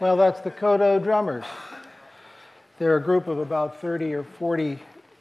Well, that's the Kodo drummers. They're a group of about 30 or 40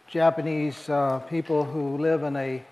Japanese uh, people who live in a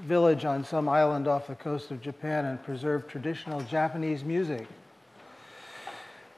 village on some island off the coast of Japan and preserve traditional Japanese music.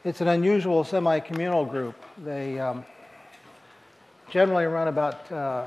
It's an unusual semi communal group. They um, generally run about uh,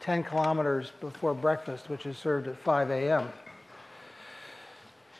10 kilometers before breakfast, which is served at 5 a.m.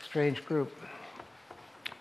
Strange group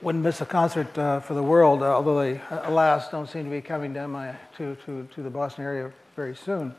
wouldn't miss a concert uh, for the world, uh, although they, alas, don't seem to be coming down my, to, to, to the Boston area very soon.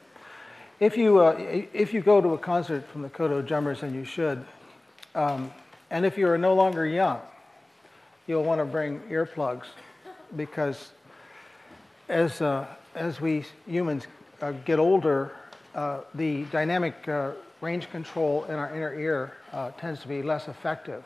If you, uh, if you go to a concert from the Kodo Drummers, and you should, um, and if you are no longer young, you'll want to bring earplugs because as, uh, as we humans uh, get older, uh, the dynamic range control in our inner ear tends to be less effective.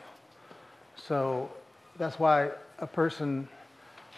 So that's why a person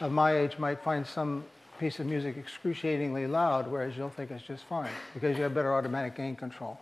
of my age might find some piece of music excruciatingly loud, whereas you'll think it's just fine because you have better automatic gain control.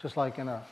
Just like in a,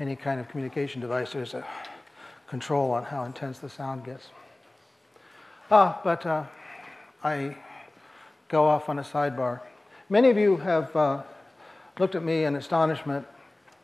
any kind of communication device, there's a control on how intense the sound gets. Ah, but uh, I go off on a sidebar. Many of you have uh, looked at me in astonishment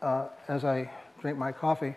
uh, as I drink my coffee.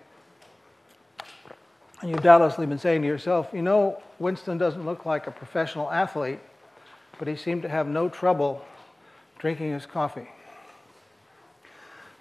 And you've doubtlessly been saying to yourself, you know, Winston doesn't look like a professional athlete, but he seemed to have no trouble drinking his coffee.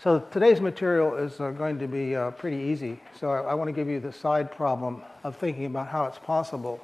So today's material is uh, going to be uh, pretty easy. So I, I want to give you the side problem of thinking about how it's possible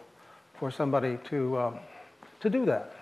for somebody to, um, to do that.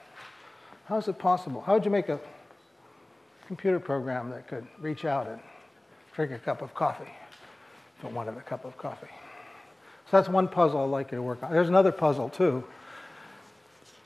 How is it possible? How would you make a computer program that could reach out and drink a cup of coffee if it wanted a cup of coffee? So that's one puzzle I'd like you to work on. There's another puzzle, too.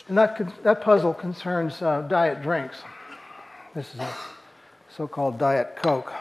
And that, that puzzle concerns uh, diet drinks. This is a so called Diet Coke.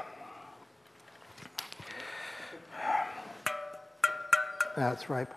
That's right.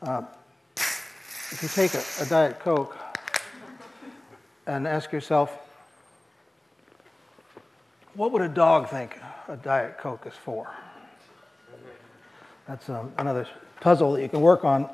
Uh, if you take a, a Diet Coke and ask yourself, what would a dog think a Diet Coke is for? That's um, another puzzle that you can work on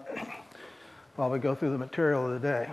while we go through the material of the day.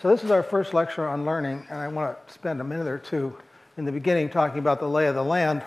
So this is our first lecture on learning, and I want to spend a minute or two in the beginning talking about the lay of the land,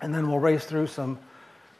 and then we'll race through some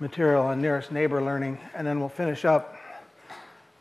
material on nearest neighbor learning, and then we'll finish up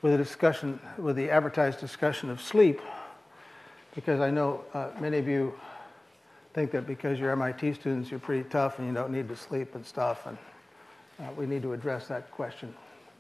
with a discussion, with the advertised discussion of sleep, because I know uh, many of you think that because you're MIT students, you're pretty tough and you don't need to sleep and stuff, and uh, we need to address that question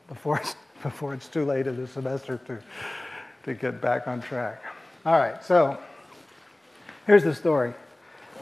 before it's, before it's too late in the semester to, to get back on track. All right, so here's the story.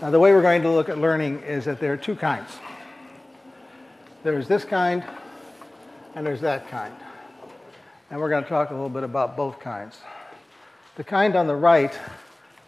Now, the way we're going to look at learning is that there are two kinds there's this kind, and there's that kind. And we're going to talk a little bit about both kinds. The kind on the right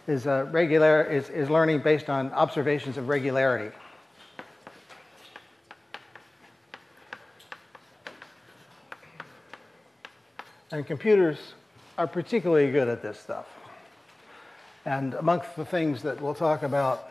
is, uh, regular, is, is learning based on observations of regularity. And computers are particularly good at this stuff. And amongst the things that we'll talk about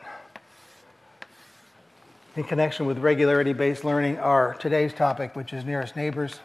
in connection with regularity based learning are today's topic, which is nearest neighbors.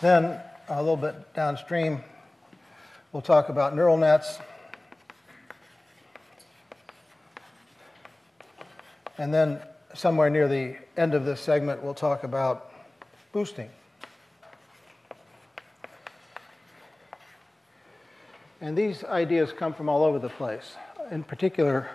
Then, a little bit downstream, we'll talk about neural nets. And then somewhere near the end of this segment, we'll talk about boosting. And these ideas come from all over the place. In particular,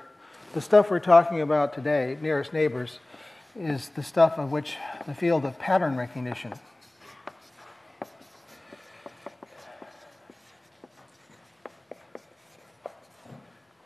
the stuff we're talking about today, nearest neighbors, is the stuff of which the field of pattern recognition.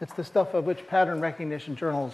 It's the stuff of which pattern recognition journals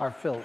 are filled.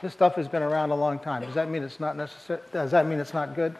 This stuff has been around a long time. Does that mean it's not necessary? Does that mean it's not good?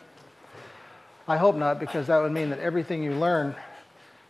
I hope not, because that would mean that everything you learn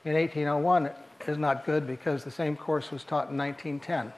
in 1801 is not good because the same course was taught in 1910.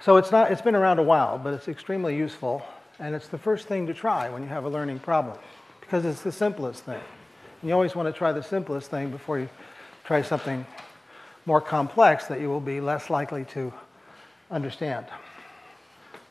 So it's not it's been around a while, but it's extremely useful and it's the first thing to try when you have a learning problem because it's the simplest thing. And you always want to try the simplest thing before you try something more complex that you will be less likely to understand.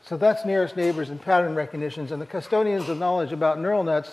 So that's nearest neighbors and pattern recognitions. And the custodians of knowledge about neural nets,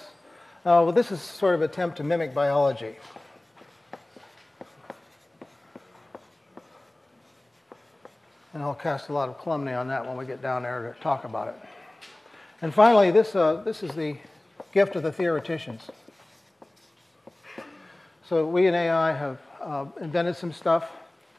uh, well, this is sort of attempt to mimic biology. And I'll cast a lot of calumny on that when we get down there to talk about it. And finally, this, uh, this is the gift of the theoreticians. So we in AI have uh, invented some stuff,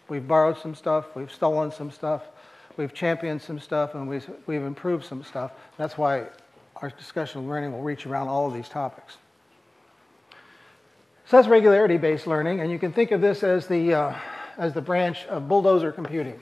we've borrowed some stuff, we've stolen some stuff, we've championed some stuff, and we've, we've improved some stuff. That's why our discussion of learning will reach around all of these topics. So that's regularity-based learning, and you can think of this as the, uh, as the branch of bulldozer computing.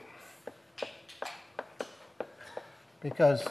Because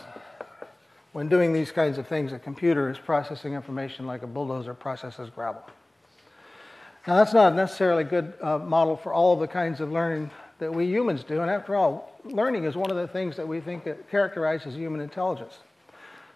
when doing these kinds of things, a computer is processing information like a bulldozer processes gravel. Now, that's not necessarily a good uh, model for all of the kinds of learning that we humans do. And after all, learning is one of the things that we think that characterizes human intelligence.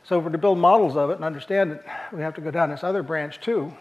So, for to build models of it and understand it, we have to go down this other branch too.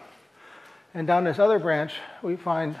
And down this other branch, we find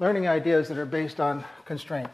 learning ideas that are based on constraint.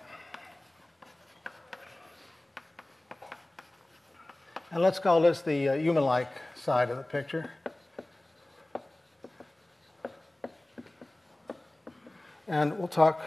And let's call this the uh, human like side of the picture. And we'll talk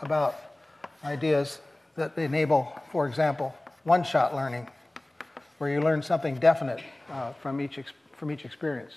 about ideas that enable, for example, one shot learning, where you learn something definite uh, from, each from each experience.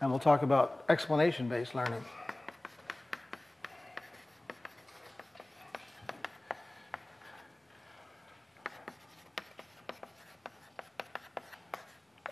And we'll talk about explanation based learning.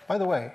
By the way,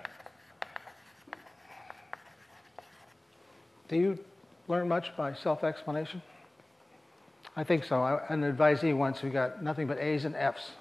do you learn much by self-explanation? I think so. I, an advisee once who got nothing but A's and F's.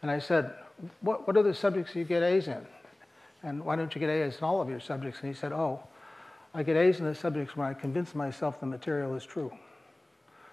And I said, what, what are the subjects you get A's in? And why don't you get A's in all of your subjects? And he said, oh, I get A's in the subjects when I convince myself the material is true.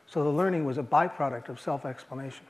So the learning was a byproduct of self-explanation.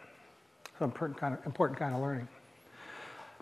So important kind of, important kind of learning.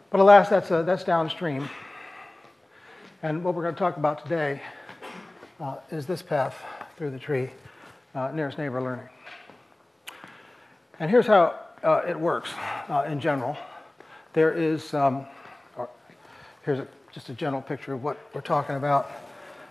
But alas, that's, a, that's downstream. And what we're going to talk about today uh, is this path through the tree, uh, nearest neighbor learning. And here's how uh, it works uh, in general. There is, um, here's a, just a general picture of what we're talking about.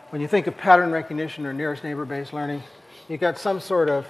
When you think of pattern recognition or nearest neighbor based learning, you've got some sort of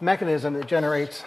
mechanism that generates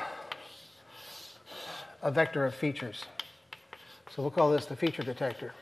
a vector of features. So we'll call this the feature detector.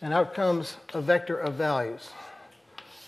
And out comes a vector of values.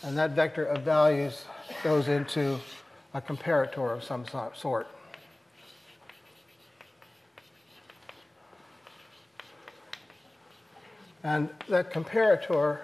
And that vector of values goes into a comparator of some sort. And that comparator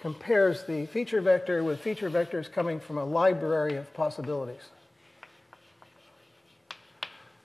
compares the feature vector with feature vectors coming from a library of possibilities.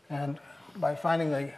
And by finding the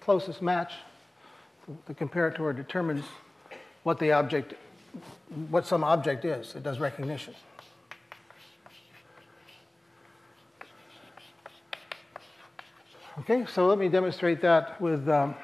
closest match, the comparator determines what the object, what some object is. It does recognition. Okay, so let me demonstrate that with um,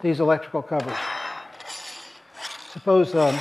these electrical covers. Suppose um,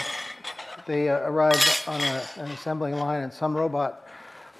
they uh, arrive on a, an assembly line and some robot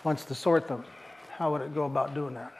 wants to sort them. How would it go about doing that?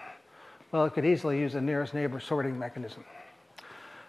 Well, it could easily use a nearest neighbor sorting mechanism.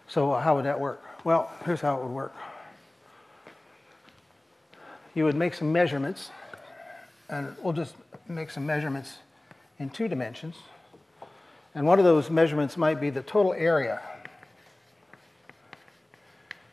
So uh, how would that work? Well, here's how it would work. You would make some measurements, and we'll just make some measurements in two dimensions. And one of those measurements might be the total area,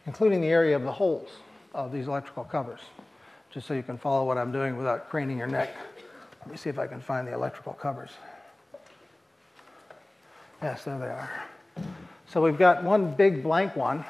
including the area of the holes of these electrical covers, just so you can follow what I'm doing without craning your neck. Let me see if I can find the electrical covers. Yes, there they are. So we've got one big blank one,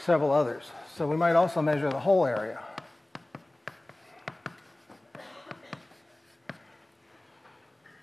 several others. So we might also measure the hole area.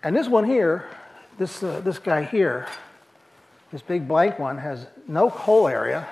And this one here, this, uh, this guy here, this big blank one has no hole area,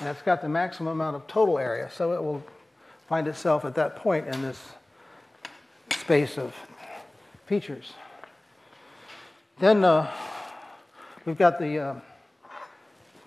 and it's got the maximum amount of total area. So it will find itself at that point in this space of features. Then uh, we've got the uh,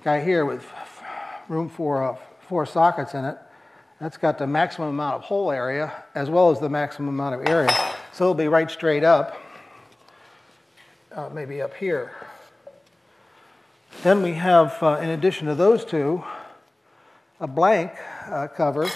guy here with room for uh, four sockets in it. That's got the maximum amount of hole area as well as the maximum amount of area. So it'll be right straight up, uh, maybe up here. Then we have, uh, in addition to those two, a blank uh, cover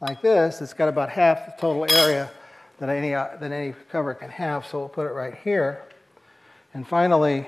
like this. It's got about half the total area that any, uh, that any cover can have, so we'll put it right here. And finally,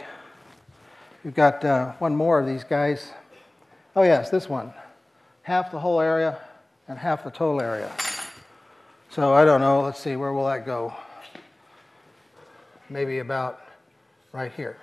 we've got uh, one more of these guys. Oh, yes, this one. Half the hole area and half the total area. So I don't know, let's see, where will that go? Maybe about right here.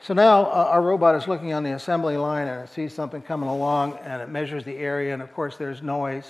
So now uh, our robot is looking on the assembly line and it sees something coming along and it measures the area and of course there's noise,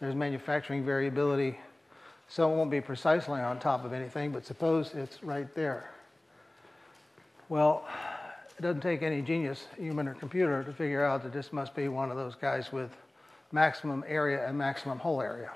there's manufacturing variability, so it won't be precisely on top of anything, but suppose it's right there. Well, it doesn't take any genius, human or computer, to figure out that this must be one of those guys with maximum area and maximum hole area.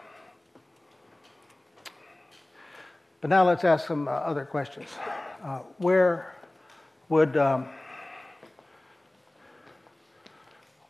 But now let's ask some uh, other questions. Uh, where would um,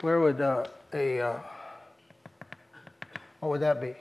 where would uh, a uh, what would that be,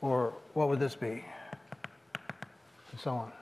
or what would this be, and so on.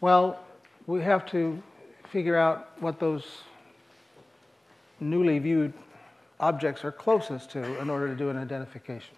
Well, we have to figure out what those newly viewed objects are closest to in order to do an identification.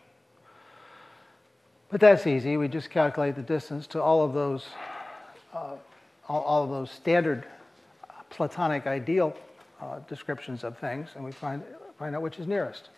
But that's easy. We just calculate the distance to all of those, uh, all, all, of those standard Platonic ideal uh, descriptions of things, and we find, find out which is nearest.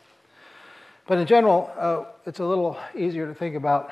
But in general, uh, it's a little easier to think about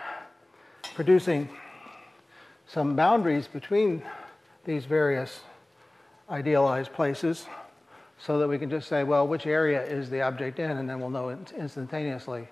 producing some boundaries between these various idealized places so that we can just say, well, which area is the object in, and then we'll know instantaneously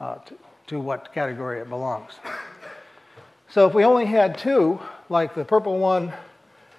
uh, to, to what category it belongs. So if we only had two, like the purple one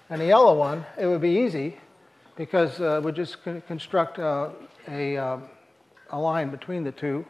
and the yellow one, it would be easy because uh, we'd just con- construct uh, a, uh, a line between the two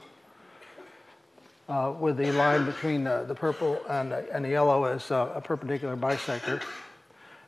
uh, with the line between the, the purple and the, and the yellow as uh, a perpendicular bisector.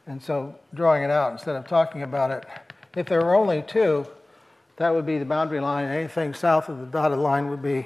And so drawing it out instead of talking about it, if there were only two, that would be the boundary line. Anything south of the dotted line would be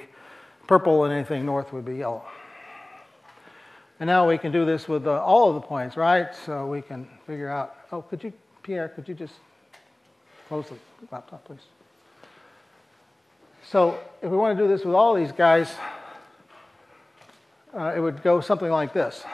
purple and anything north would be yellow. And now we can do this with uh, all of the points, right? So we can figure out, oh, could you, Pierre, could you just close the laptop, please? So if we want to do this with all these guys, uh, it would go something like this.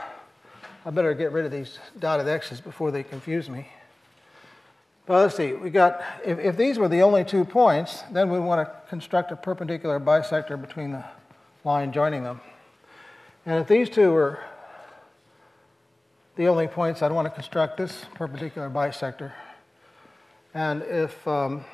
I better get rid of these dotted X's before they confuse me. But let's see, we got, if, if these were the only two points, then we want to construct a perpendicular bisector between the line joining them. And if these two were the only points, I'd want to construct this perpendicular bisector. And if um,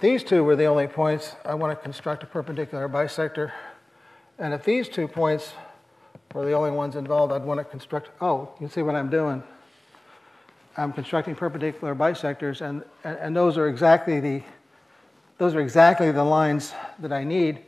these two were the only points, I want to construct a perpendicular bisector. And if these two points were the only ones involved, I'd want to construct, oh, you see what I'm doing. I'm constructing perpendicular bisectors, and, and, and those are exactly the those are exactly the lines that I need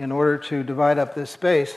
in order to divide up this space.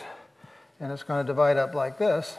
And it's going to divide up like this.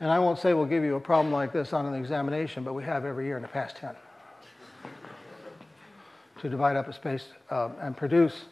And I won't say we'll give you a problem like this on an examination, but we have every year in the past 10 to divide up a space um, and produce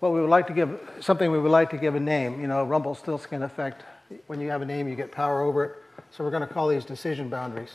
what we would like to give, something we would like to give a name. You know, Rumble still Rumpelstiltskin effect. When you have a name, you get power over it. So we're going to call these decision boundaries.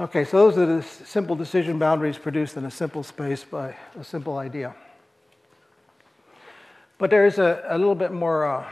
Okay, so those are the simple decision boundaries produced in a simple space by a simple idea. But there is a, a little bit more uh,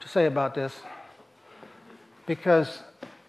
to say about this because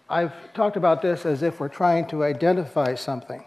I've talked about this as if we're trying to identify something.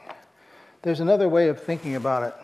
There's another way of thinking about it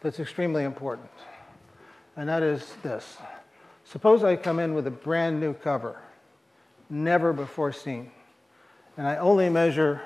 that's extremely important, and that is this. Suppose I come in with a brand new cover, never before seen and I only measure,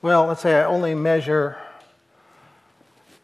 well, let's say I only measure,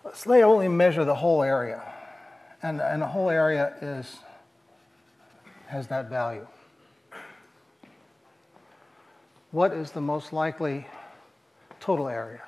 let's say I only measure the hole area. And, and the hole area is, has that value. What is the most likely total area?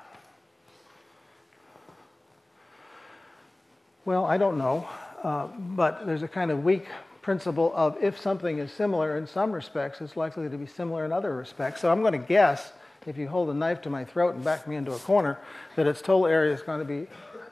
Well, I don't know, uh, but there's a kind of weak principle of if something is similar in some respects, it's likely to be similar in other respects. So I'm going to guess, if you hold a knife to my throat and back me into a corner, that its total area is going to be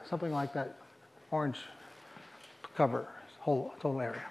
something like that orange cover, whole total area.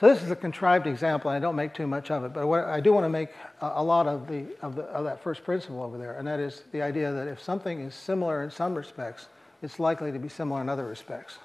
So this is a contrived example, and I don't make too much of it, but what, I do want to make a, a lot of, the, of, the, of that first principle over there, and that is the idea that if something is similar in some respects, it's likely to be similar in other respects.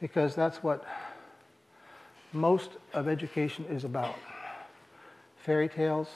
Because that's what most of education is about. Fairy tales,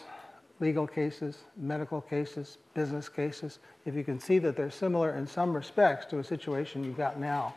legal cases, medical cases, business cases. If you can see that they're similar in some respects to a situation you've got now,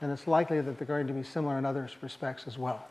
then it's likely that they're going to be similar in other respects as well.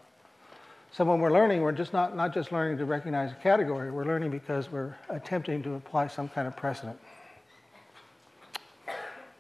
So when we're learning, we're just not, not just learning to recognize a category, we're learning because we're attempting to apply some kind of precedent.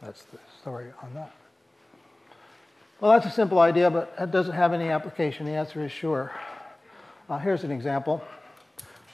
That's the story on that. Well, that's a simple idea, but it doesn't have any application. The answer is sure. Uh, here's an example.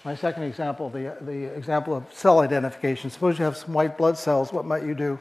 My second example, the, the example of cell identification. Suppose you have some white blood cells, what might you do?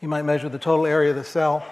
You might measure the total area of the cell,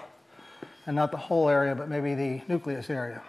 and not the whole area, but maybe the nucleus area.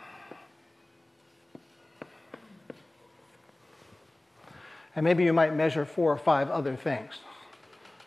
And maybe you might measure four or five other things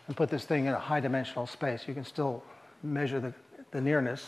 and put this thing in a high dimensional space. You can still measure the, the nearness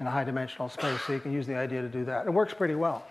in a high dimensional space, so you can use the idea to do that. It works pretty well.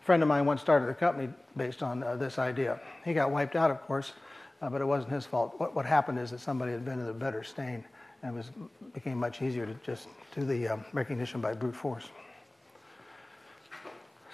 A friend of mine once started a company based on uh, this idea. He got wiped out, of course, uh, but it wasn't his fault. What, what happened is that somebody had been in a better stain, and it was, became much easier to just do the um, recognition by brute force.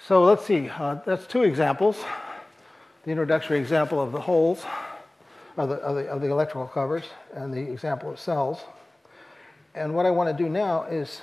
So let's see, uh, that's two examples. The introductory example of the holes, of the, of the, of the electrical covers, and the example of cells. And what I want to do now is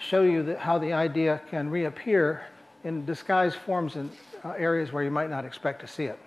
show you that how the idea can reappear in disguised forms in uh, areas where you might not expect to see it.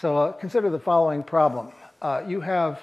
So uh, consider the following problem. Uh, you have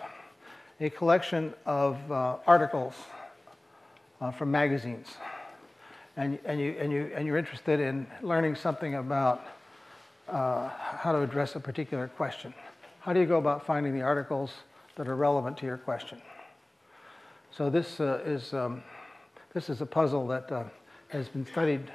a collection of uh, articles uh, from magazines, and, and, you, and, you, and you're interested in learning something about uh, how to address a particular question. How do you go about finding the articles that are relevant to your question? So this uh, is um, this is a puzzle that uh, has been studied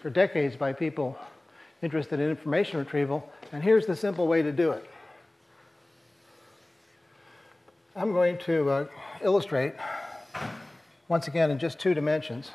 for decades by people interested in information retrieval, and here's the simple way to do it. I'm going to uh, illustrate once again in just two dimensions,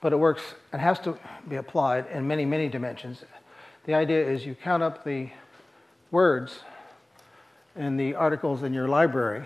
but it works, it has to be applied in many, many dimensions. The idea is you count up the words in the articles in your library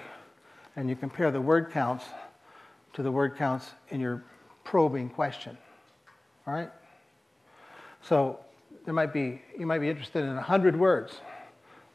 and you compare the word counts to the word counts in your probing question. All right? So there might be, you might be interested in 100 words.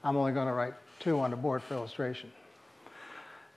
I'm only going to write two on the board for illustration.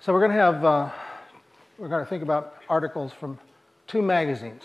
So we're going to have, uh, we're going to think about articles from two magazines.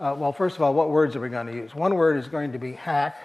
Uh, well, first of all, what words are we going to use? One word is going to be hack,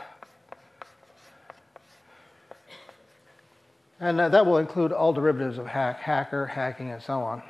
And uh, that will include all derivatives of hack, hacker, hacking, and so on.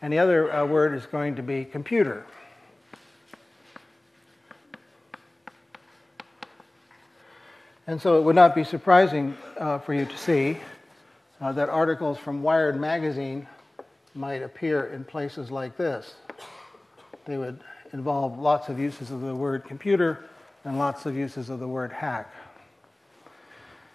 And the other uh, word is going to be computer. And so it would not be surprising uh, for you to see uh, that articles from Wired magazine might appear in places like this. They would involve lots of uses of the word computer and lots of uses of the word hack.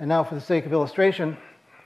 And now, for the sake of illustration,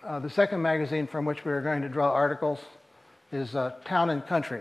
uh, the second magazine from which we are going to draw articles is uh, Town and Country.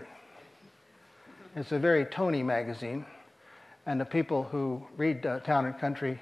It's a very Tony magazine, and the people who read uh, Town and Country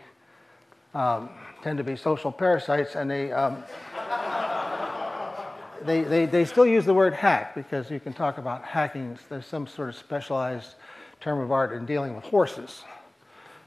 um, tend to be social parasites, and they, um, they, they, they still use the word hack because you can talk about hacking. There's some sort of specialized term of art in dealing with horses.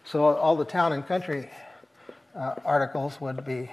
So all the Town and Country uh, articles would be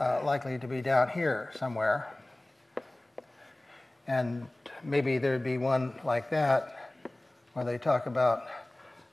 uh, likely to be down here somewhere. And maybe there'd be one like that where they talk about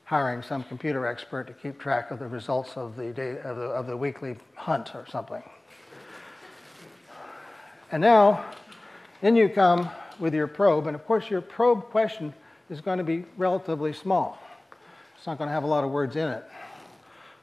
hiring some computer expert to keep track of the results of the, day, of the, of the weekly hunt or something. And now, in you come with your probe, and of course, your probe question is going to be relatively small. It's not going to have a lot of words in it.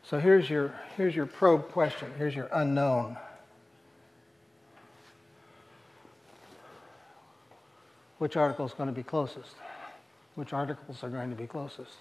So here's your, here's your probe question. Here's your unknown. Which article is going to be closest? Which articles are going to be closest?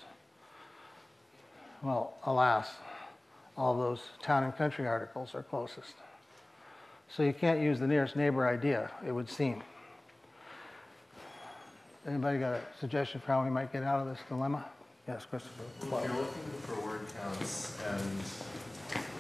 Well, alas, all those town and country articles are closest. So you can't use the nearest neighbor idea, it would seem. Anybody got a suggestion for how we might get out of this dilemma? Yes, Christopher. If you're looking for word counts and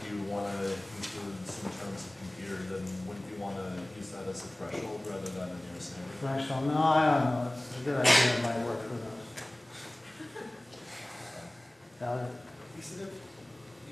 you want to include some terms of computer, then wouldn't you want to use that as a threshold rather than a nearest neighbor? Threshold, no, I don't know, it's a good idea, it might work for those. Instead of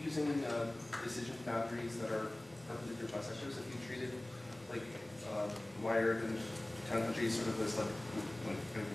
using uh, decision boundaries that are perpendicular bisectors, if you treated like uh, wired and town country sort of as like, like, kind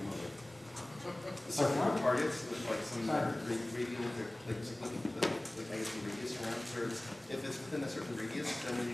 of like circular targets with like some Sorry. ra- radial, like, like, like, like, I guess the radius around, where it's, if it's within a certain radius, then we.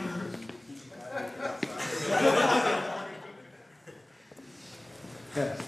yes.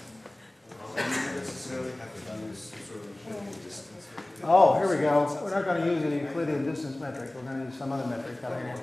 You don't necessarily have to use sort of Euclidean distance. Oh, here we go. We're not going to use an Euclidean distance metric. We're going to use some other metric. I don't know.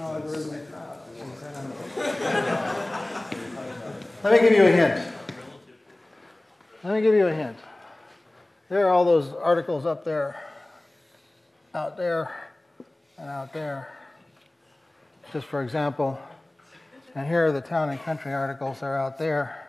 Oh, algorithmic. geez, I don't know. Let me give you a hint. Let me give you a hint. There are all those articles up there, out there, and out there. Just for example, and here are the town and country articles. that are out there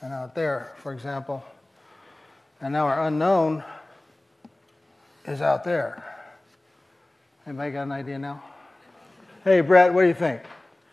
and out there, for example. And now our unknown is out there. Anybody got an idea now? Hey, Brett, what do you think?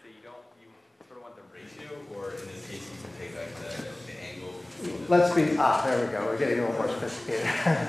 So you don't, you sort of want the ratio, or in this case, you can take like the, the angle between Let's be, ah, there we go. We're getting a little more sophisticated.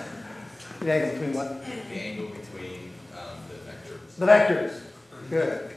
the angle between what? the angle between um, the vectors. The vectors. Good.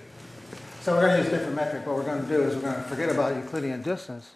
So we're going to use different metric. What we're going to do is we're going to forget about Euclidean distance,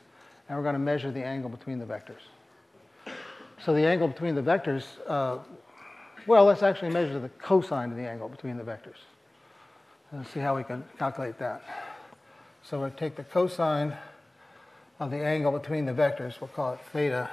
and we're going to measure the angle between the vectors. So the angle between the vectors, uh, well, let's actually measure the cosine of the angle between the vectors. Let's see how we can calculate that. So we'll take the cosine of the angle between the vectors, we'll call it theta.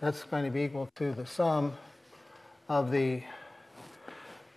That's going to be equal to the sum of the,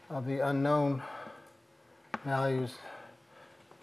of the unknown values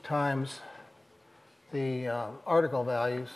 times the uh, article values.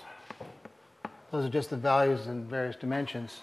Those are just the values in various dimensions.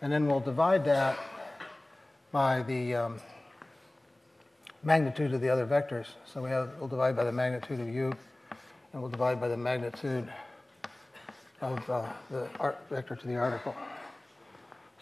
And then we'll divide that by the um, magnitude of the other vectors. So we have, we'll divide by the magnitude of u, and we'll divide by the magnitude of uh, the art vector to the article.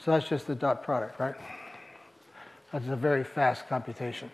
So that's just the dot product, right? That's a very fast computation.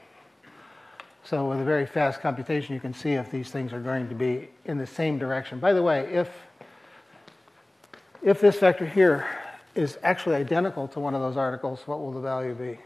So with a very fast computation, you can see if these things are going to be in the same direction. By the way, if, if this vector here is actually identical to one of those articles, what will the value be?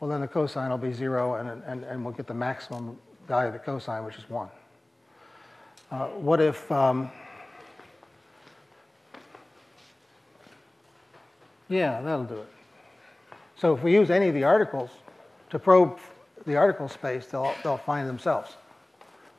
Well, then the cosine will be zero, and, and, and we'll get the maximum value of the cosine, which is one. Uh, what if, um, yeah, that'll do it. So if we use any of the articles to probe the article space, they'll, they'll find themselves,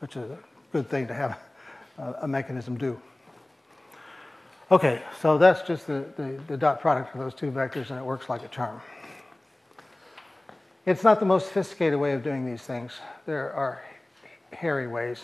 which is a good thing to have a, a mechanism do. Okay, so that's just the, the, the dot product of those two vectors, and it works like a charm. It's not the most sophisticated way of doing these things. There are hairy ways.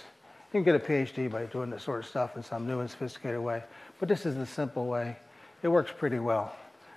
You can get a PhD by doing this sort of stuff in some new and sophisticated way, but this is the simple way. It works pretty well,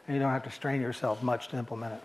and you don't have to strain yourself much to implement it.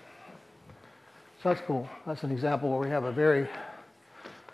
So that's cool. That's an example where we have a very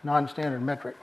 non-standard metric.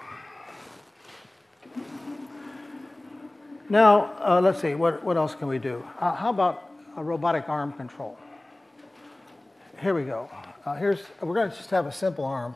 Now, uh, let's see, what, what else can we do? Uh, how about a robotic arm control? Here we go. Uh, here's, we're going to just have a simple arm.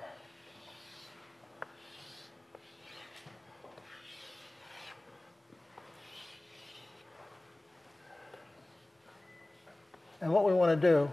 And what we want to do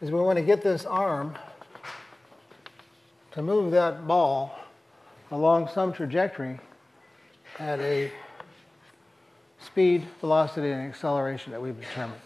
is we want to get this arm to move that ball along some trajectory at a speed, velocity, and acceleration that we've determined.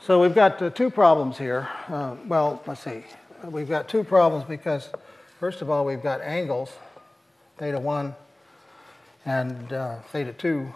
So we've got uh, two problems here. Uh, well, let's see. We've got two problems because, first of all, we've got angles, theta 1 and uh, theta 2.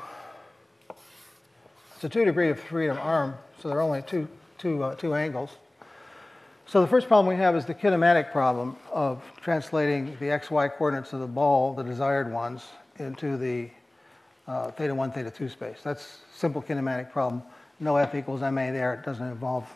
It's a two degree of freedom arm, so there are only two, two, uh, two angles. So the first problem we have is the kinematic problem of translating the xy coordinates of the ball, the desired ones, into the uh, theta 1, theta 2 space. That's simple kinematic problem. No F equals ma there. It doesn't involve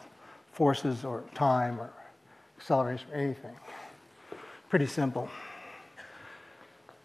forces or time or acceleration or anything. Pretty simple.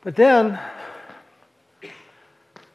But then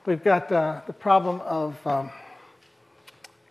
we've got uh, the problem of um,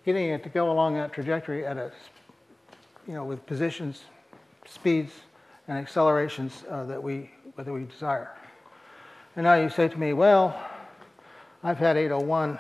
getting it to go along that trajectory at a, you know, with positions, speeds, and accelerations uh, that we that we desire. And now you say to me, well, I've had 801.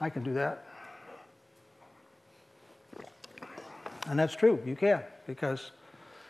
I can do that. And that's true. You can because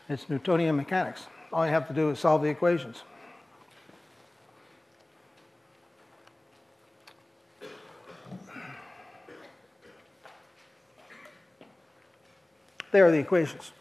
it's Newtonian mechanics. All you have to do is solve the equations. There are the equations.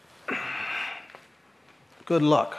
Good luck.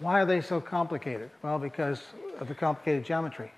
Why are they so complicated? Well, because of the complicated geometry.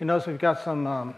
You notice we've got some um,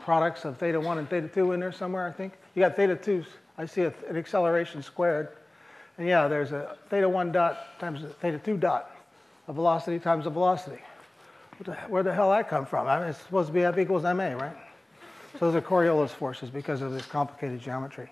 products of theta 1 and theta 2 in there somewhere, I think. You got theta 2, I see a, an acceleration squared. And yeah, there's a theta 1 dot times theta 2 dot, a velocity times a velocity. Where the hell that come from? I mean, it's supposed to be F equals ma, right? So those are Coriolis forces because of this complicated geometry.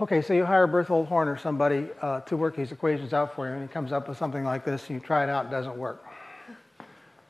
Okay, so you hire Berthold Horn or somebody uh, to work these equations out for you, and he comes up with something like this, and you try it out, it doesn't work.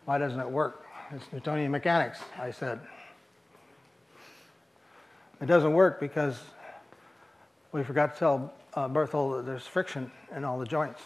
Why doesn't it work? It's Newtonian mechanics, I said. It doesn't work because we forgot to tell uh, Berthold that there's friction in all the joints.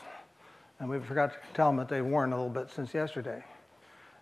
And we forgot to tell him that they've worn a little bit since yesterday.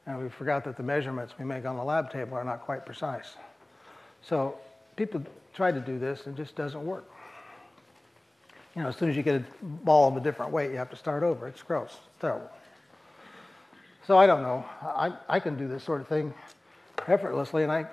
And we forgot that the measurements we make on the lab table are not quite precise. So people try to do this, and it just doesn't work. You know, as soon as you get a ball of a different weight, you have to start over. It's gross. It's terrible. So I don't know. I, I can do this sort of thing effortlessly, and I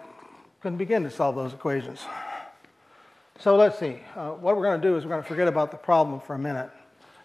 couldn't begin to solve those equations. So let's see. Uh, what we're going to do is we're going to forget about the problem for a minute,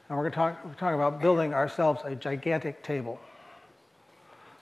and we're going to talk, talking about building ourselves a gigantic table.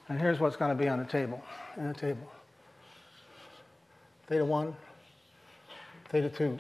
And here's what's going to be on the table, in the table. Theta 1, theta 2,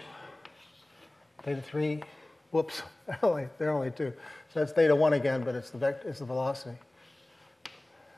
theta 3, whoops, are only two. So that's theta 1 again, but it's the, vector, it's the velocity,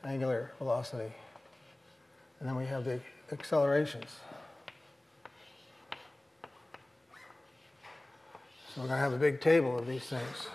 angular velocity. And then we have the accelerations. So we're going to have a big table of these things.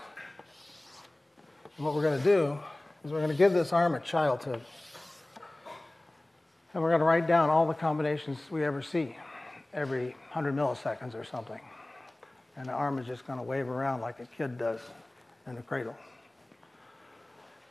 And what we're going to do is we're going to give this arm a childhood. And we're going to write down all the combinations we ever see every 100 milliseconds or something. And the arm is just going to wave around like a kid does in the cradle.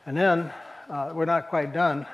And then uh, we're not quite done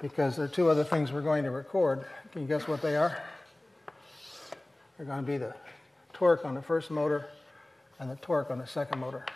because there are two other things we're going to record. Can you guess what they are? They're going to be the torque on the first motor and the torque on the second motor.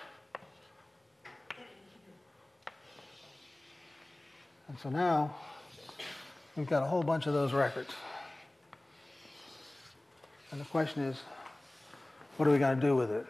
And so now we've got a whole bunch of those records. And the question is, what are we going to do with it?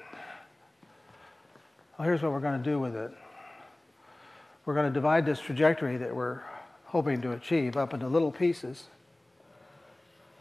Well, here's what we're going to do with it. We're going to divide this trajectory that we're hoping to achieve up into little pieces.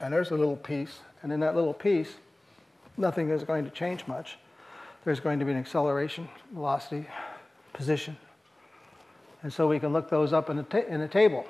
And there's a little piece, and in that little piece, nothing is going to change much. There's going to be an acceleration, velocity, position. And so we can look those up in a, ta- in a table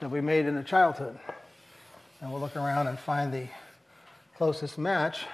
that we made in the childhood. And we'll look around and find the closest match.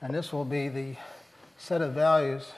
And this will be the set of values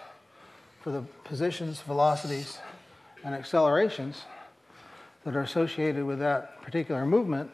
for the positions, velocities, and accelerations that are associated with that particular movement.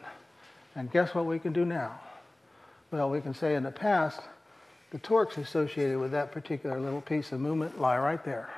And guess what we can do now? Well, we can say in the past, the torques associated with that particular little piece of movement lie right there.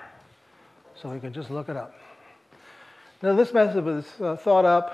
So we can just look it up. Now, this method was uh, thought up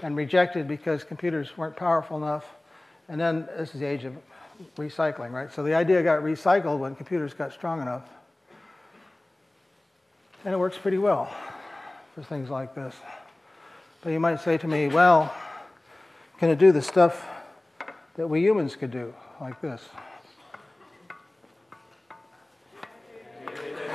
and rejected because computers weren't powerful enough. And then this is the age of recycling, right? So the idea got recycled when computers got strong enough. And it works pretty well for things like this. But you might say to me, well, can it do the stuff that we humans could do, like this?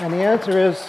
And the answer is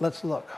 let's look.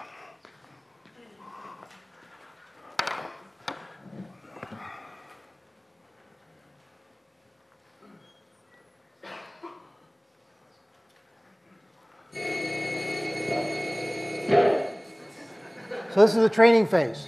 So this is the training phase.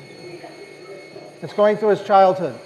It's going through his childhood.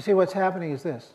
You see, what's happening is this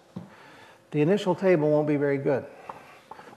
the initial table won't be very good.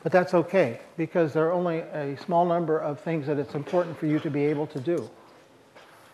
But that's okay because there are only a small number of things that it's important for you to be able to do.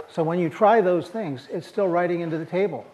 So when you try those things, it's still writing into the table.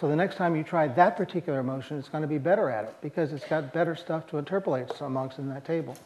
So the next time you try that particular motion, it's going to be better at it because it's got better stuff to interpolate amongst in that table.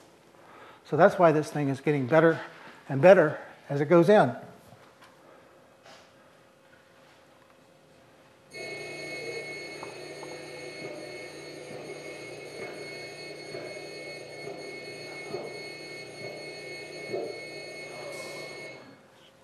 So that's why this thing is getting better and better as it goes in.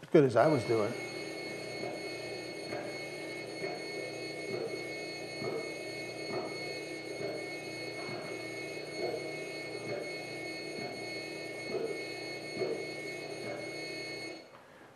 As good as I was doing.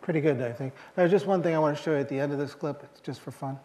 Pretty good, I think. There's just one thing I want to show you at the end of this clip. It's just for fun.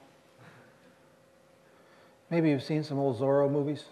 Maybe you've seen some old Zorro movies.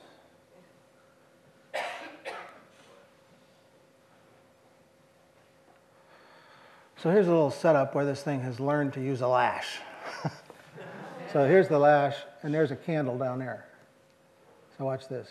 So here's a little setup where this thing has learned to use a lash. so here's the lash, and there's a candle down there. So watch this.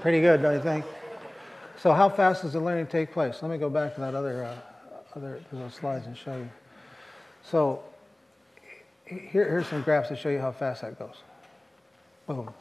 Pretty good, don't you think? So how fast does the learning take place? Let me go back to that other, uh, other those slides and show you. So here, here's some graphs to show you how fast that goes. Boom.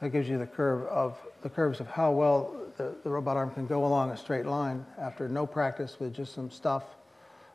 That gives you the curve of the curves of how well the, the robot arm can go along a straight line after no practice with just some stuff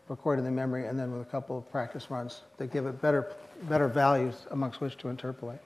recorded in the memory and then with a couple of practice runs that give it better, better values amongst which to interpolate.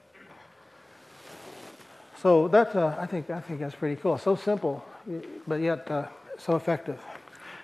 So that, uh, I, think, I think that's pretty cool. So simple, but yet uh, so effective.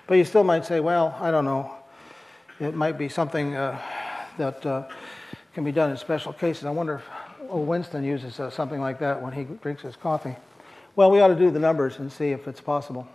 But you still might say, well, I don't know. It might be something uh, that uh, can be done in special cases. I wonder if old Winston uses uh, something like that when he drinks his coffee. Well, we ought to do the numbers and see if it's possible.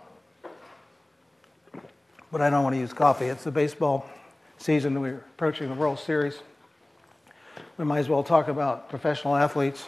But I don't want to use coffee. It's the baseball season. We're approaching the World Series. We might as well talk about professional athletes.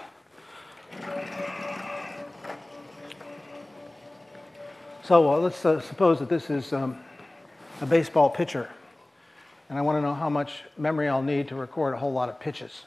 So uh, let's uh, suppose that this is um, a baseball pitcher, and I want to know how much memory I'll need to record a whole lot of pitches.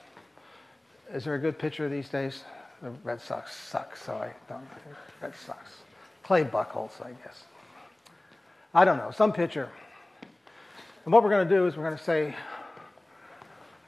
Is there a good pitcher these days? The Red Sox suck, so I don't. Red Sox. Clay Buchholz, I guess. I don't know, some pitcher. And what we're going to do is we're going to say,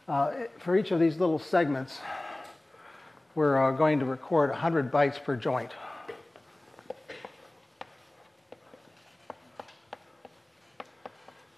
uh, for each of these little segments, we're uh, going to record 100 bytes per joint.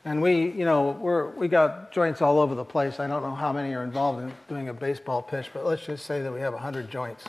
And we, you know, we're, we got joints all over the place. I don't know how many are involved in doing a baseball pitch, but let's just say that we have 100 joints.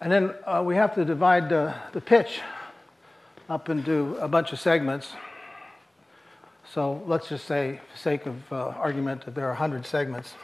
And then uh, we have to divide uh, the pitch up into a bunch of segments. So let's just say, for sake of uh, argument, that there are 100 segments.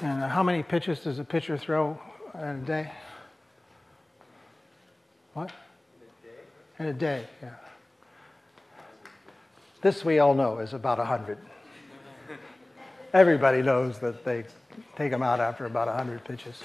And how many pitches does a pitcher throw in a day? What? In a day, In a day, yeah. This we all know is about 100. Everybody knows that they take them out after about 100 pitches.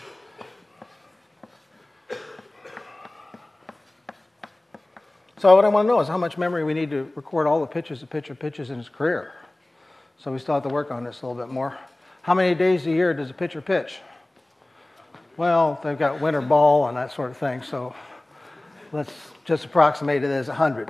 So what I want to know is how much memory we need to record all the pitches a pitcher pitches in his career. So we still have to work on this a little bit more. How many days a year does a pitcher pitch? Well, they've got winter ball and that sort of thing, so let's just approximate it as 100.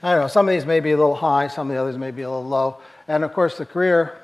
I don't know, some of these may be a little high, some of the others may be a little low. And of course, the career,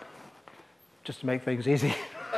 just to make things easy,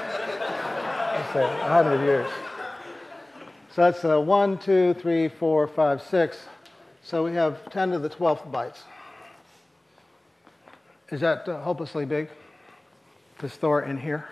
say 100 years. So that's uh, 1, 2, 3, 4, 5, 6. So we have 10 to the 12th bytes. Is that uh, hopelessly big to store in here?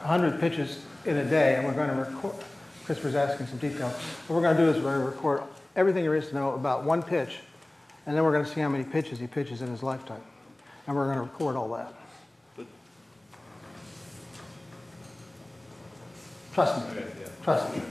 Hundred pitches in a day, and we're going to record. Christopher's asking some details. What we're going to do is we're going to record everything there is to know about one pitch, and then we're going to see how many pitches he pitches in his lifetime, and we're going to record all that. Trust me. Trust me.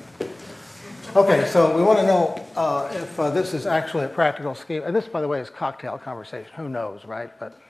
Okay, so we want to know uh, if uh, this is actually a practical scheme. And this, by the way, is cocktail conversation. Who knows, right? But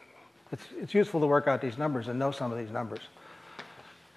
it's, it's useful to work out these numbers and know some of these numbers.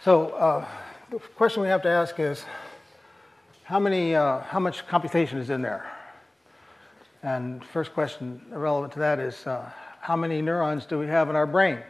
So uh, the question we have to ask is, how many, uh, how much computation is in there? And first question relevant to that is, uh, how many neurons do we have in our brain?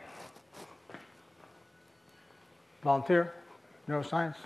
Volunteer? Neuroscience?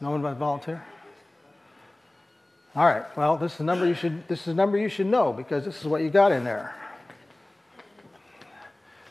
No one but volunteer? All right. Well, this is a number you should this is a number you should know because this is what you got in there.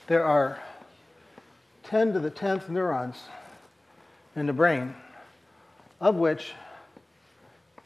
There are 10 to the 10th neurons in the brain, of which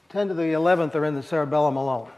10 to the 11th are in the cerebellum alone.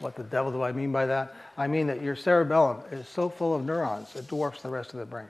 what the devil do I mean by that? I mean that your cerebellum is so full of neurons it dwarfs the rest of the brain.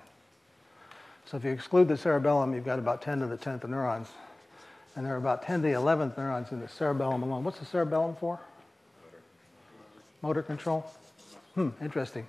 So if you exclude the cerebellum, you've got about 10 to the 10th neurons. And there are about 10 to the 11th neurons in the cerebellum alone. What's the cerebellum for? Motor control? Hmm, interesting.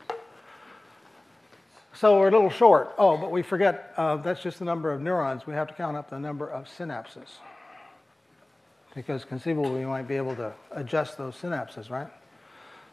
So we're a little short. Oh, but we forget uh, that's just the number of neurons. We have to count up the number of synapses. Because conceivably we might be able to adjust those synapses, right?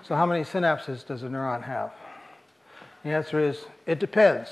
So how many synapses does a neuron have? The answer is it depends.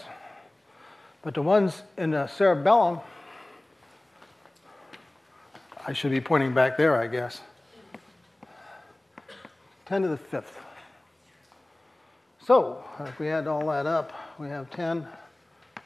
But the ones in the cerebellum, I should be pointing back there, I guess. 10 to the fifth. So if we add all that up, we have 10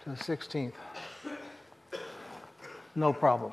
to the 16th. No problem.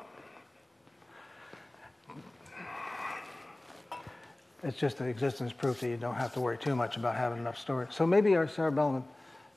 It's just an existence proof that you don't have to worry too much about having enough storage. So maybe our cerebellum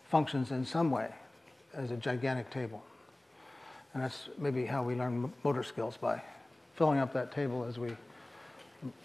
functions in some way as a gigantic table. And that's maybe how we learn motor skills by filling up that table as we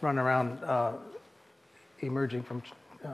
run around uh, emerging from uh,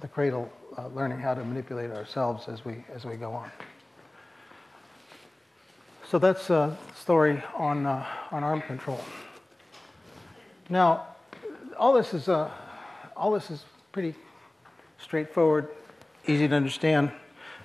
the cradle, uh, learning how to manipulate ourselves as we, as we go on. So that's a story on, uh, on arm control. Now, all this is uh, all this is pretty straightforward, easy to understand,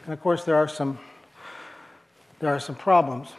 and of course there are some there are some problems.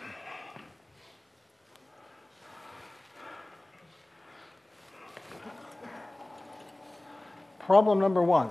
Problem number one.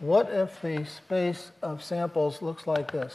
What if the space of samples looks like this?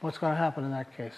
What's going to happen in that case?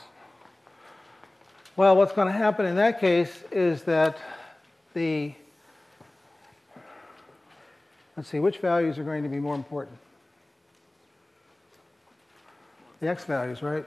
Well, what's going to happen in that case is that the, let's see, which values are going to be more important? The x values, right?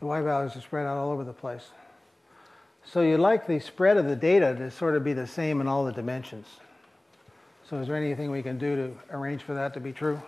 The y values are spread out all over the place. So you'd like the spread of the data to sort of be the same in all the dimensions. So is there anything we can do to arrange for that to be true?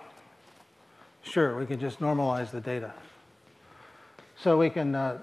Sure, we can just normalize the data. So we can uh,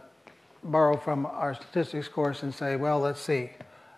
borrow from our statistics course and say, well, let's see,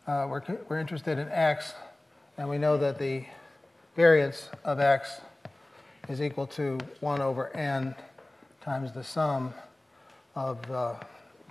uh, we're, we're interested in x, and we know that the variance of x is equal to 1 over n times the sum of uh,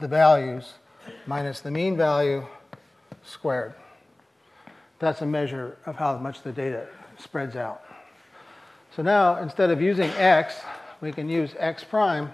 the values minus the mean value squared. That's a measure of how much the data spreads out. So now, instead of using x, we can use x prime,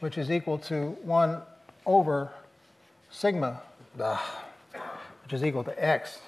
which is equal to 1 over sigma, which is equal to x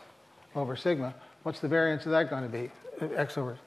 over sigma. What's the variance of that going to be? x over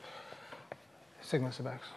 sigma sub x.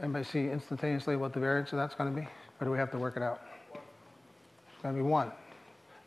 Anybody see instantaneously what the variance of that's going to be? Or do we have to work it out? It's going to be 1.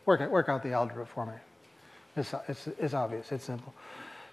Work, it, work out the algebra for me. It's, it's, it's obvious. It's simple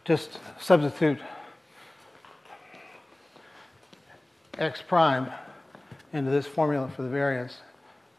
just substitute x prime into this formula for the variance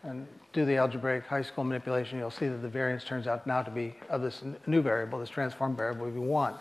and do the algebraic high school manipulation, you'll see that the variance turns out now to be of this new variable, this transformed variable, would be 1.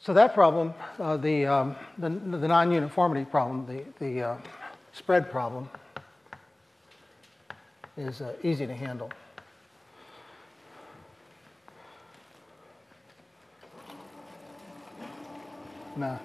So that problem, uh, the, um, the, the non-uniformity problem, the, the uh, spread problem, is uh, easy to handle. Now,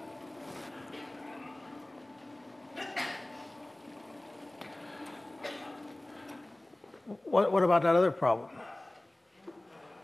what, what about that other problem?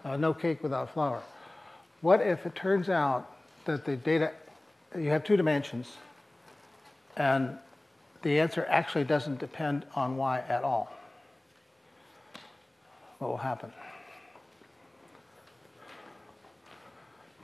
Uh, no cake without flour. What if it turns out that the data, you have two dimensions, and the answer actually doesn't depend on y at all? What will happen?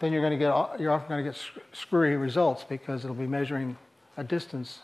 Then you're going to get you're often going to get screwy results because it'll be measuring a distance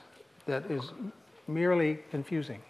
that is merely confusing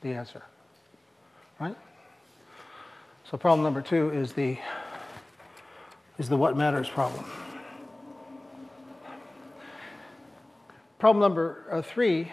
the answer, right? So problem number two is the, is the what matters problem. Problem number uh, three,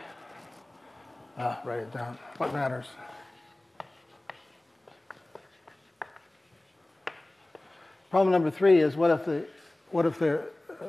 uh, write it down, what matters? Problem number three is what if the, what if the,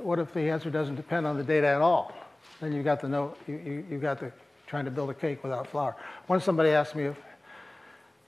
what if the answer doesn't depend on the data at all? Then you've got the no, you, you, you got the trying to build a cake without flour. Once somebody asked me if,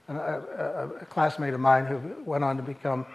a, a, classmate of mine who went on to become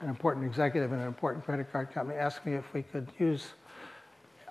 an important executive in an important credit card company asked me if we could use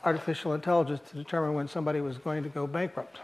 artificial intelligence to determine when somebody was going to go bankrupt.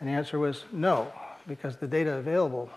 And the answer was no, because the data available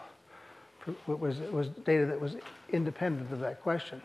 was, was data that was independent of that question.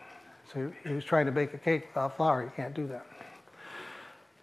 So he was trying to bake a cake without flour. You can't do that.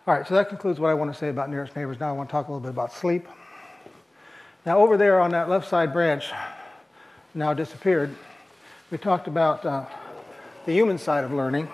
All right, so that concludes what I want to say about nearest neighbors. Now I want to talk a little bit about sleep. Now, over there on that left side branch, now disappeared, we talked about uh, the human side of learning.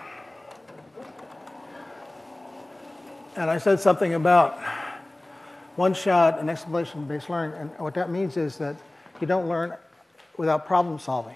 And I said something about one shot and explanation based learning. And what that means is that you don't learn without problem solving.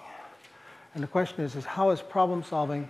And the question is, is how is problem solving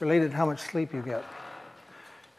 related to how much sleep you get?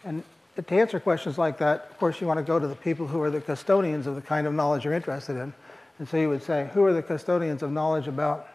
And to answer questions like that, of course, you want to go to the people who are the custodians of the kind of knowledge you're interested in. And so you would say, who are the custodians of knowledge about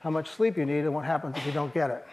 how much sleep you need and what happens if you don't get it?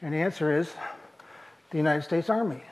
And the answer is the United States Army.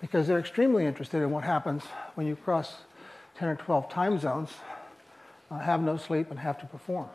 Because they're extremely interested in what happens when you cross 10 or 12 time zones, uh, have no sleep, and have to perform.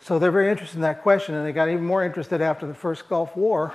So they're very interested in that question, and they got even more interested after the first Gulf War,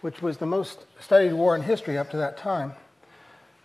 which was the most studied war in history up to that time,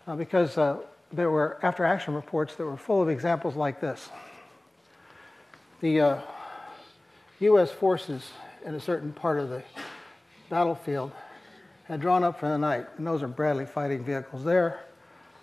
uh, because uh, there were after action reports that were full of examples like this. The uh, U.S. forces in a certain part of the battlefield had drawn up for the night, and those are Bradley fighting vehicles there,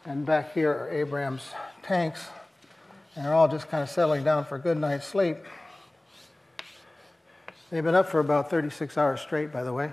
and back here are Abrams tanks, and they're all just kind of settling down for a good night's sleep. They've been up for about 36 hours straight, by the way,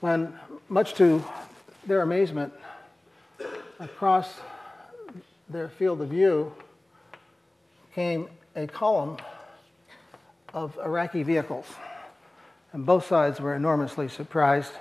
when, much to their amazement, across their field of view came a column of Iraqi vehicles. And both sides were enormously surprised.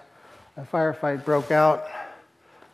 A firefight broke out.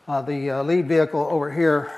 Uh, the uh, lead vehicle over here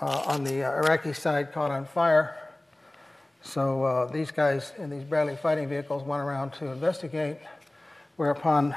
uh, on the uh, Iraqi side caught on fire. So uh, these guys in these Bradley fighting vehicles went around to investigate, whereupon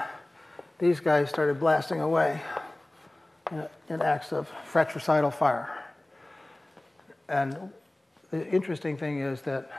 these guys started blasting away in, in acts of fratricidal fire. And the interesting thing is that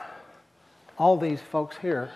all these folks here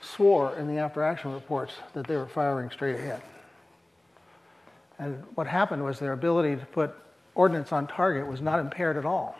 swore in the after action reports that they were firing straight ahead. And what happened was their ability to put ordnance on target was not impaired at all.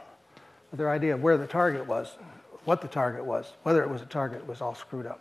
But Their idea of where the target was, what the target was, whether it was a target was all screwed up.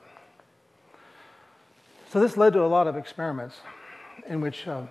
So this led to a lot of experiments in which um,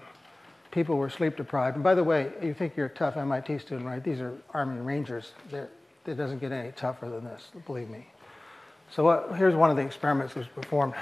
people were sleep deprived. And by the way, you think you're a tough MIT student, right? These are Army Rangers. They're, it doesn't get any tougher than this, believe me. So here's one of the experiments that was performed.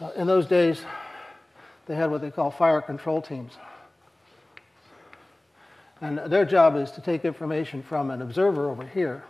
Uh, in those days, they had what they call fire control teams. And their job is to take information from an observer over here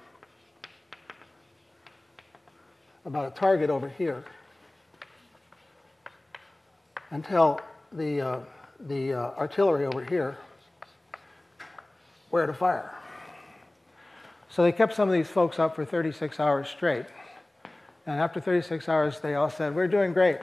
about a target over here and tell the, uh, the uh, artillery over here where to fire. So they kept some of these folks up for 36 hours straight. And after 36 hours, they all said, We're doing great.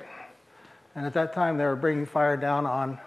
And at that time, they were bringing fire down on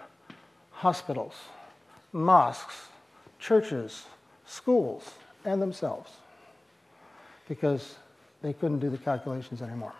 hospitals, mosques, churches, schools, and themselves because they couldn't do the calculations anymore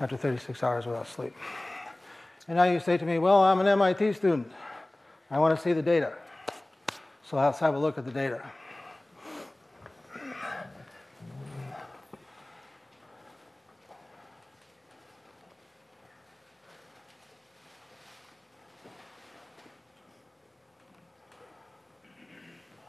after 36 hours without sleep. And now you say to me, Well, I'm an MIT student. I want to see the data. So let's have a look at the data.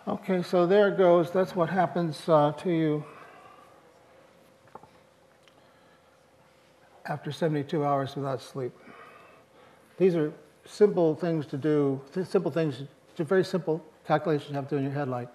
Okay, so there it goes. That's what happens uh, to you after 72 hours without sleep. These are simple things to do, simple things, very simple calculations you have to do in your head, like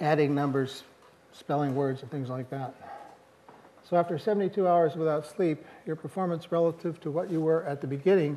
adding numbers, spelling words, and things like that. So after 72 hours without sleep, your performance relative to what you were at the beginning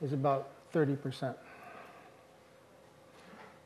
is about 30%.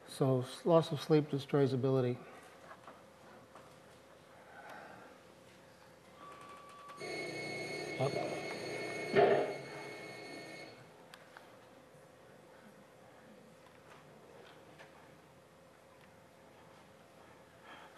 So loss of sleep destroys ability. Up.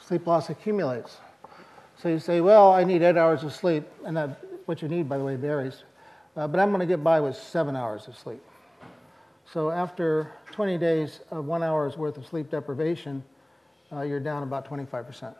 Sleep loss accumulates. So you say, well, I need eight hours of sleep, and that, what you need, by the way, varies. Uh, but I'm going to get by with seven hours of sleep. So after 20 days of one hour's worth of sleep deprivation, uh, you're down about 25%.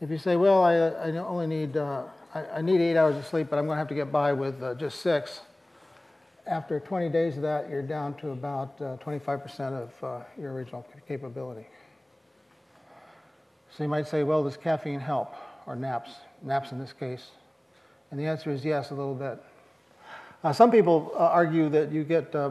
If you say, well, I, I only need, uh, I, I need eight hours of sleep, but I'm going to have to get by with uh, just six, after 20 days of that, you're down to about uh, 25% of uh, your original capability. So you might say, well, does caffeine help, or naps, naps in this case? And the answer is yes, a little bit. Uh, some people uh, argue that you get uh,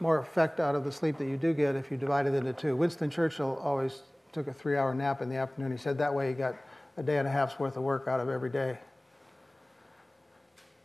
more effect out of the sleep that you do get if you divide it into two. Winston Churchill always took a three hour nap in the afternoon. He said that way he got a day and a half's worth of work out of every day.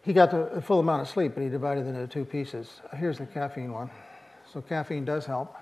He got the full amount of sleep, but he divided it into two pieces. Here's the caffeine one. So caffeine does help.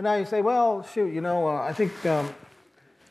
But now you say, well, shoot, you know, uh, I think um,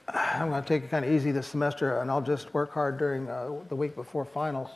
I'm going to take it kind of easy this semester and I'll just work hard during uh, the week before finals.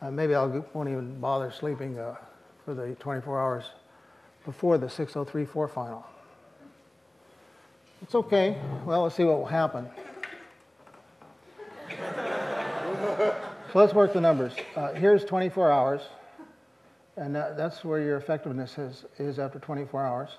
Uh, maybe I won't even bother sleeping uh, for the 24 hours before the 6034 final. It's okay. Well, let's see what will happen. so let's work the numbers. Uh, here's 24 hours, and that, that's where your effectiveness is, is after 24 hours.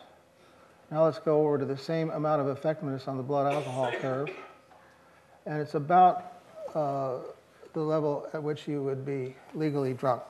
Now let's go over to the same amount of effectiveness on the blood alcohol curve. And it's about uh, the level at which you would be legally drunk.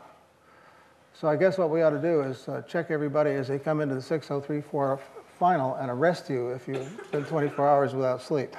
So I guess what we ought to do is uh, check everybody as they come into the 6034 final and arrest you if you've been 24 hours without sleep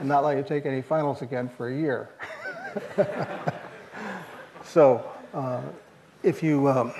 and not let you take any finals again for a year. so uh, if you um,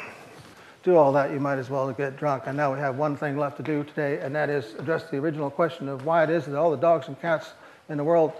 do all that, you might as well get drunk. And now we have one thing left to do today, and that is address the original question of why it is that all the dogs and cats in the world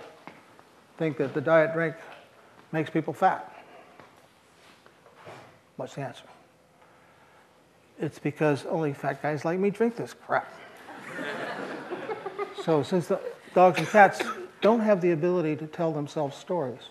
think that the diet drink makes people fat. What's the answer? It's because only fat guys like me drink this crap. so, since the dogs and cats don't have the ability to tell themselves stories,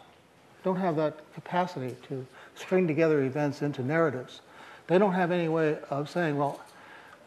don't have that capacity to string together events into narratives, they don't have any way of saying, well,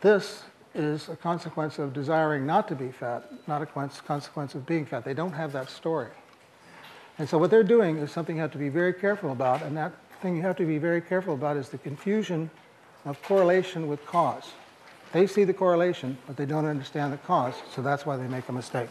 this is a consequence of desiring not to be fat, not a consequence of being fat. They don't have that story. And so what they're doing is something you have to be very careful about, and that thing you have to be very careful about is the confusion of correlation with cause. They see the correlation, but they don't understand the cause, so that's why they make a mistake.